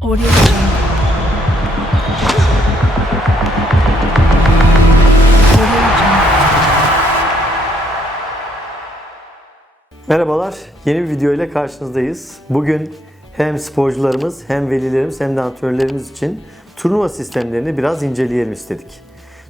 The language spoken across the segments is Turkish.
Audio Jungle. Merhabalar, yeni bir video ile karşınızdayız. Bugün hem sporcularımız hem velilerimiz hem de antrenörlerimiz için turnuva sistemlerini biraz inceleyelim istedik.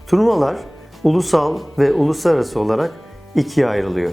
Turnuvalar ulusal ve uluslararası olarak ikiye ayrılıyor.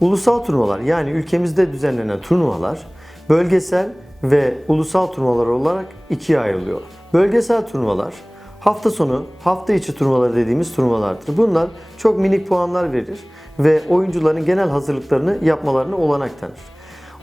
Ulusal turnuvalar yani ülkemizde düzenlenen turnuvalar bölgesel ve ulusal turnuvalar olarak ikiye ayrılıyor. Bölgesel turnuvalar hafta sonu, hafta içi turnuvaları dediğimiz turnuvalardır. Bunlar çok minik puanlar verir ve oyuncuların genel hazırlıklarını yapmalarına olanak tanır.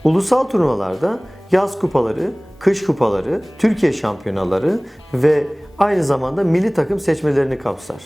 Ulusal turnuvalarda yaz kupaları, kış kupaları, Türkiye şampiyonaları ve aynı zamanda milli takım seçmelerini kapsar.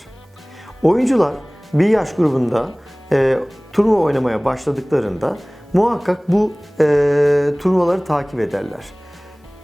Oyuncular bir yaş grubunda e, turnuva oynamaya başladıklarında muhakkak bu e, turnuvaları takip ederler.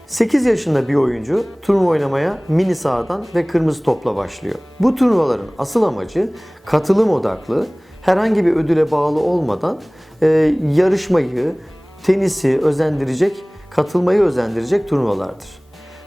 8 yaşında bir oyuncu turnuva oynamaya mini sahadan ve kırmızı topla başlıyor. Bu turnuvaların asıl amacı katılım odaklı, herhangi bir ödüle bağlı olmadan e, yarışmayı, tenisi özendirecek, katılmayı özendirecek turnuvalardır.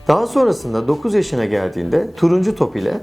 Daha sonrasında 9 yaşına geldiğinde turuncu top ile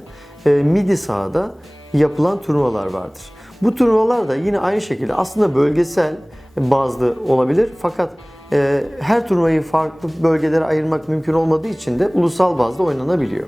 e, midi sahada yapılan turnuvalar vardır. Bu turnuvalar da yine aynı şekilde aslında bölgesel bazlı olabilir fakat e, her turnuvayı farklı bölgelere ayırmak mümkün olmadığı için de ulusal bazda oynanabiliyor.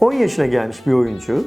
10 yaşına gelmiş bir oyuncu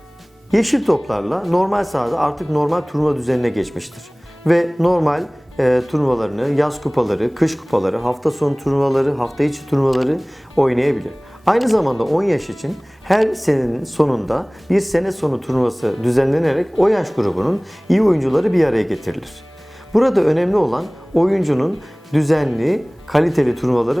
yeşil toplarla normal sahada artık normal turnuva düzenine geçmiştir. Ve normal e, turnuvalarını, yaz kupaları, kış kupaları, hafta sonu turnuvaları, hafta içi turnuvaları oynayabilir. Aynı zamanda 10 yaş için her senenin sonunda bir sene sonu turnuvası düzenlenerek o yaş grubunun iyi oyuncuları bir araya getirilir. Burada önemli olan oyuncunun düzenli, kaliteli turnuvaları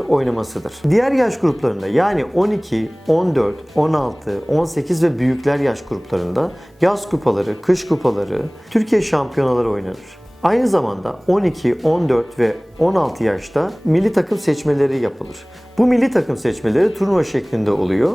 oynamasıdır. Diğer yaş gruplarında yani 12, 14, 16, 18 ve büyükler yaş gruplarında yaz kupaları, kış kupaları, Türkiye şampiyonaları oynanır. Aynı zamanda 12, 14 ve 16 yaşta milli takım seçmeleri yapılır. Bu milli takım seçmeleri turnuva şeklinde oluyor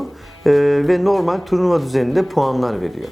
eee, ve normal turnuva düzeninde puanlar veriyor.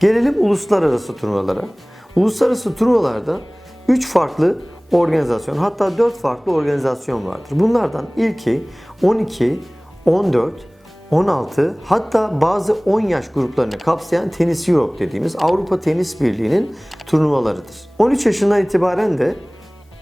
Gelelim uluslararası turnuvalara. Uluslararası turnuvalarda 3 farklı organizasyon hatta 4 farklı organizasyon vardır. Bunlardan ilki 12, 14, 16 hatta bazı 10 yaş gruplarını kapsayan Tenis Europe dediğimiz Avrupa Tenis Birliği'nin turnuvalarıdır. 13 yaşından itibaren de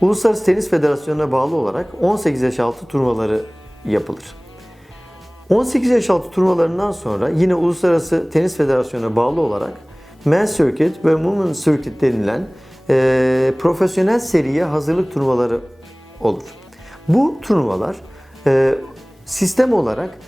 Uluslararası Tenis Federasyonu'na bağlı olarak 18 yaş altı turnuvaları yapılır. 18 yaş altı turnuvalarından sonra yine Uluslararası Tenis Federasyonu'na bağlı olarak Men's Circuit ve Women's Circuit denilen e, profesyonel seriye hazırlık turnuvaları olur. Bu turnuvalar e, sistem olarak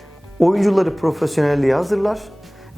oyuncuları profesyonelliğe hazırlar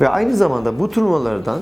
ve aynı zamanda bu turnuvalardan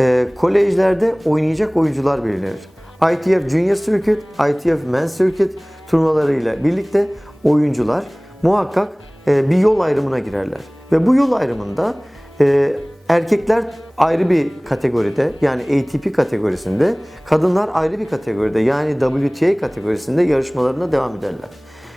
e, kolejlerde oynayacak oyuncular belirlenir. ITF Junior Circuit, ITF Men's Circuit turnuvalarıyla birlikte oyuncular muhakkak e, bir yol ayrımına girerler. Ve bu yol ayrımında e, erkekler ayrı bir kategoride yani ATP kategorisinde, kadınlar ayrı bir kategoride yani WTA kategorisinde yarışmalarına devam ederler.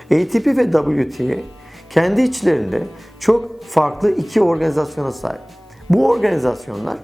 ATP ve WTA kendi içlerinde çok farklı iki organizasyona sahip. Bu organizasyonlar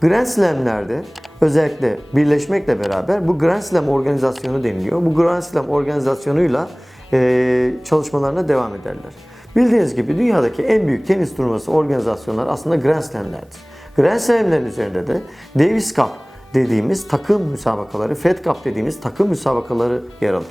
Grand Slam'lerde özellikle birleşmekle beraber bu Grand Slam organizasyonu deniliyor. Bu Grand Slam organizasyonuyla e, çalışmalarına devam ederler. Bildiğiniz gibi dünyadaki en büyük tenis turnuvası organizasyonlar aslında Grand Slam'lerdir. Grand Slam'lerin üzerinde de Davis Cup dediğimiz takım müsabakaları, Fed Cup dediğimiz takım müsabakaları yer alır.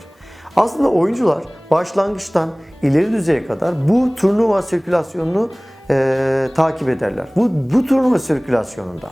Aslında oyuncular başlangıçtan ileri düzeye kadar bu turnuva sirkülasyonunu e, takip ederler. Bu, bu turnuva sirkülasyonunda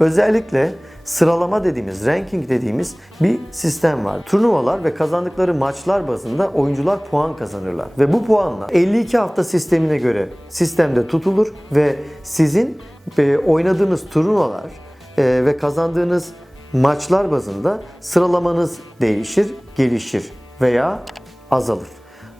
özellikle sıralama dediğimiz, ranking dediğimiz bir sistem var. Turnuvalar ve kazandıkları maçlar bazında oyuncular puan kazanırlar. Ve bu puanlar 52 hafta sistemine göre sistemde tutulur ve sizin e, oynadığınız turnuvalar e, ve kazandığınız maçlar bazında sıralamanız değişir, gelişir veya azalır.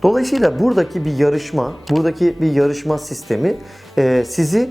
Dolayısıyla buradaki bir yarışma, buradaki bir yarışma sistemi e, sizi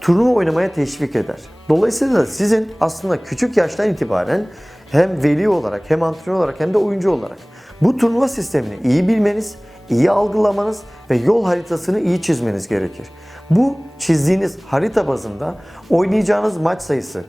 turnuva oynamaya teşvik eder. Dolayısıyla sizin aslında küçük yaştan itibaren hem veli olarak hem antrenör olarak hem de oyuncu olarak bu turnuva sistemini iyi bilmeniz, iyi algılamanız ve yol haritasını iyi çizmeniz gerekir. Bu çizdiğiniz harita bazında oynayacağınız maç sayısı,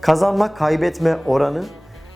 kazanma kaybetme oranı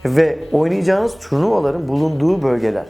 ve oynayacağınız turnuvaların bulunduğu bölgeler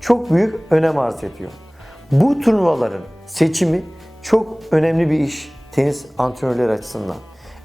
çok büyük önem arz ediyor. Bu turnuvaların seçimi çok önemli bir iş tenis antrenörleri açısından.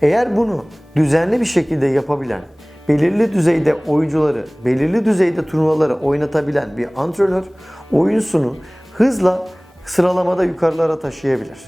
Eğer bunu düzenli bir şekilde yapabilen, belirli düzeyde oyuncuları, belirli düzeyde turnuvaları oynatabilen bir antrenör oyuncusunu hızla sıralamada yukarılara taşıyabilir.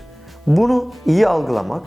Bunu iyi algılamak,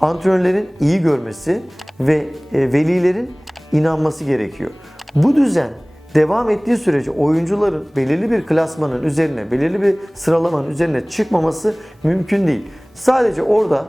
antrenörlerin iyi görmesi ve e, velilerin inanması gerekiyor. Bu düzen devam ettiği sürece oyuncuların belirli bir klasmanın üzerine, belirli bir sıralamanın üzerine çıkmaması mümkün değil. Sadece orada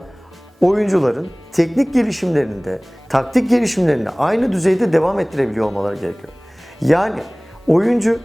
oyuncuların teknik gelişimlerinde, taktik gelişimlerinde aynı düzeyde devam ettirebiliyor olmaları gerekiyor. Yani oyuncu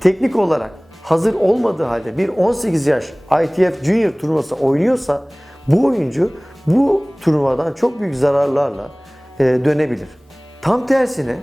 teknik olarak hazır olmadığı halde bir 18 yaş ITF Junior turnuvası oynuyorsa bu oyuncu bu turnuvadan çok büyük zararlarla e, dönebilir. Tam tersine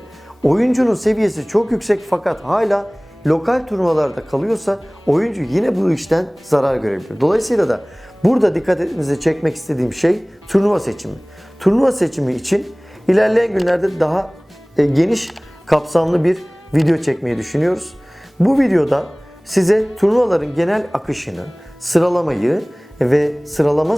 oyuncunun seviyesi çok yüksek fakat hala lokal turnuvalarda kalıyorsa oyuncu yine bu işten zarar görebilir. Dolayısıyla da burada dikkatinizi çekmek istediğim şey turnuva seçimi. Turnuva seçimi için ilerleyen günlerde daha e, geniş kapsamlı bir video çekmeyi düşünüyoruz. Bu videoda size turnuvaların genel akışını, sıralamayı ve sıralama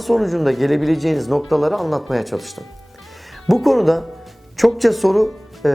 sonucunda gelebileceğiniz noktaları anlatmaya çalıştım. Bu konuda çokça soru e,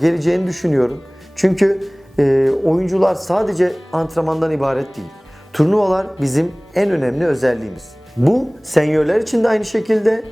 geleceğini düşünüyorum. Çünkü e, oyuncular sadece antrenmandan ibaret değil. Turnuvalar bizim en önemli özelliğimiz. Bu senyörler için de aynı şekilde,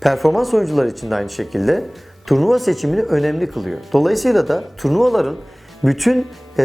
performans oyuncular için de aynı şekilde turnuva seçimini önemli kılıyor. Dolayısıyla da turnuvaların bütün e,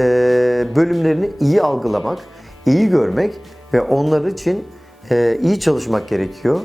bölümlerini iyi algılamak, iyi görmek ve onlar için e, iyi çalışmak gerekiyor.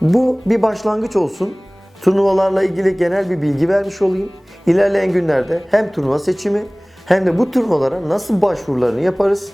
Bu bir başlangıç olsun. Turnuvalarla ilgili genel bir bilgi vermiş olayım. İlerleyen günlerde hem turnuva seçimi hem de bu turnuvalara nasıl başvurularını yaparız,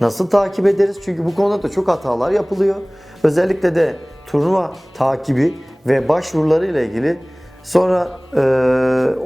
nasıl takip ederiz? Çünkü bu konuda da çok hatalar yapılıyor. Özellikle de turnuva takibi ve başvuruları ile ilgili sonra e,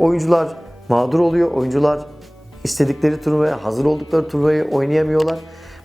oyuncular mağdur oluyor. Oyuncular istedikleri turnuvaya, hazır oldukları turnuvayı oynayamıyorlar.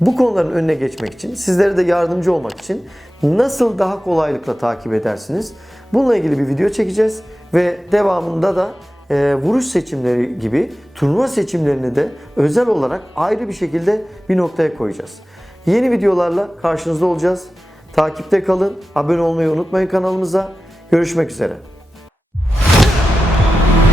Bu konuların önüne geçmek için, sizlere de yardımcı olmak için nasıl daha kolaylıkla takip edersiniz? Bununla ilgili bir video çekeceğiz ve devamında da e, vuruş seçimleri gibi turnuva seçimlerini de özel olarak ayrı bir şekilde bir noktaya koyacağız. Yeni videolarla karşınızda olacağız. Takipte kalın, abone olmayı unutmayın kanalımıza. Görüşmek üzere.